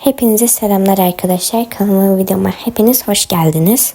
Hepinize selamlar arkadaşlar. Kanalıma videoma hepiniz hoş geldiniz.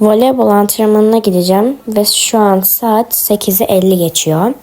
Voleybol antrenmanına gideceğim ve şu an saat 8'i 50 geçiyor.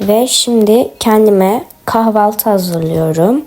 Ve şimdi kendime kahvaltı hazırlıyorum.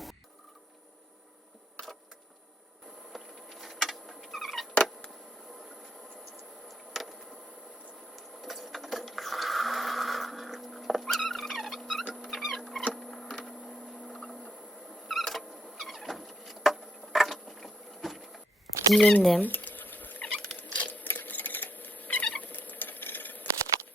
Giyindim.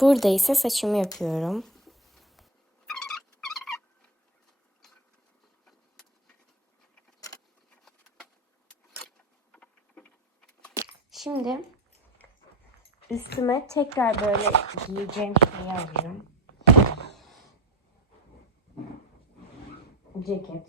Burada ise saçımı yapıyorum. Şimdi üstüme tekrar böyle giyeceğim şeyi alıyorum. Ceket.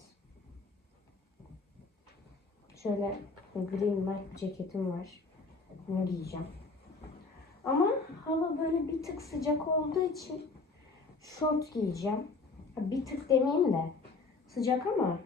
Şöyle green bir ceketim var. Bunu giyeceğim. Ama hava böyle bir tık sıcak olduğu için şort giyeceğim. Bir tık demeyeyim de sıcak ama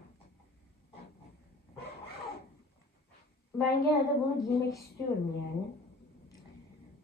ben genelde bunu giymek istiyorum yani.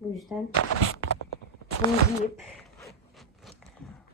Bu yüzden bunu giyip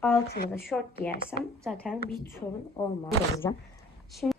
altına da şort giyersem zaten bir sorun olmaz. Şimdi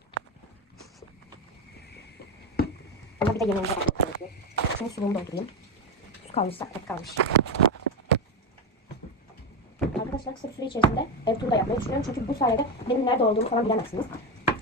ama bir de yemeğimize bakmak gerekiyor. Şimdi suluğumu doldurayım. Su kalmışsa et kalmış. Arkadaşlar kısa bir süre içerisinde ev turu da yapmayı düşünüyorum. Çünkü bu sayede benim nerede olduğumu falan bilemezsiniz.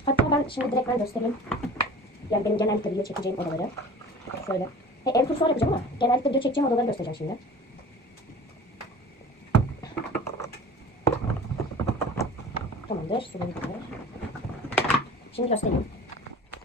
Hatta ben şimdi direkt ben göstereyim. Yani benim genellikle video çekeceğim odaları. Şöyle. E, ev turu sonra yapacağım ama genellikle video çekeceğim odaları göstereceğim şimdi. Tamamdır. Kadar. Şimdi göstereyim.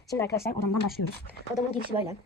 Şimdi arkadaşlar odamdan başlıyoruz. Odamın girişi böyle.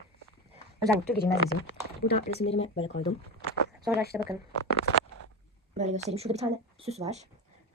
Özellikle girmez bizim. Burada resimlerimi böyle koydum. Sonra işte bakın. Böyle göstereyim. Şurada bir tane süs var.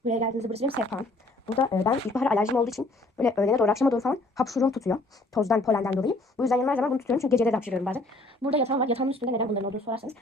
Buraya geldiğimizde burası benim sehpam. Burada e, ben ilkbahar alerjim olduğu için böyle öğlene doğru akşama doğru falan hapşuruğum tutuyor. Tozdan, polenden dolayı. Bu yüzden yanıma her zaman bunu tutuyorum çünkü geceleri hapşırıyorum bazen. Burada yatağım var. Yatağımın üstünde neden bunların olduğunu sorarsanız.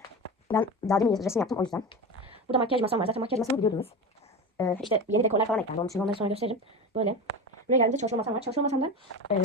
Ben daha demin resim yaptım o yüzden. Burada makyaj masam var. Zaten makyaj masamı biliyordunuz. Ee, işte yeni dekorlar falan eklendi. Onun için onları sonra gösteririm. Böyle. Buraya gelince çalışma masam var. Çalışma masamda e,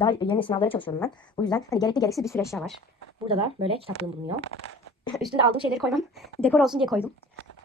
daha yeni sınavlara çalışıyorum ben. O yüzden hani gerekli gereksiz bir sürü var. Burada da böyle kitaplığım bulunuyor. Üstünde aldığım şeyleri koymam. Dekor olsun diye koydum.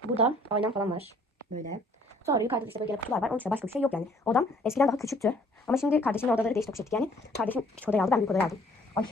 Burada aynam falan var. Böyle. Sonra yukarıda işte böyle kutular var. Onun dışında başka bir şey yok yani. Odam eskiden daha küçüktü. Ama şimdi kardeşimin odaları değiş tokuş yani. Kardeşim küçük odayı aldı ben büyük odayı aldım. Ay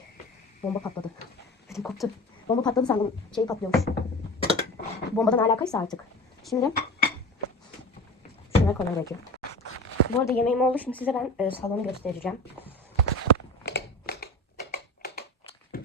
bomba patladı. Ödüm koptu. Bomba patladı sandım şey patlıyormuş. Bombadan alakaysa artık. Şimdi koymam gerekiyor. Bu arada yemeğim oldu. Şimdi size ben e, salonu göstereceğim.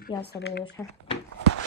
Biraz sabır. Heh.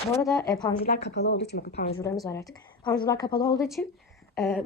Bu arada e, panjurlar kapalı olduğu için bakın panjurlarımız var artık. Panjurlar kapalı olduğu için e,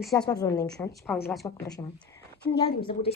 ışığı açmak zorundayım şu an. Hiç panjur açmak uğraşamam. Şimdi geldiğimizde burada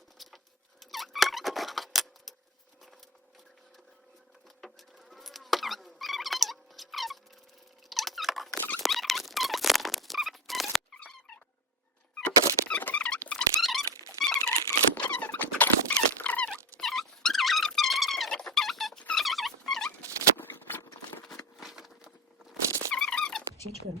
şey çıkıyorum.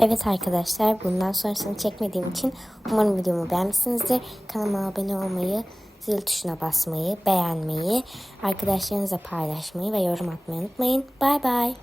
Evet arkadaşlar bundan sonrasını çekmediğim için umarım videomu beğenmişsinizdir. Kanalıma abone olmayı, zil tuşuna basmayı, beğenmeyi, arkadaşlarınızla paylaşmayı ve yorum atmayı unutmayın. Bay bay.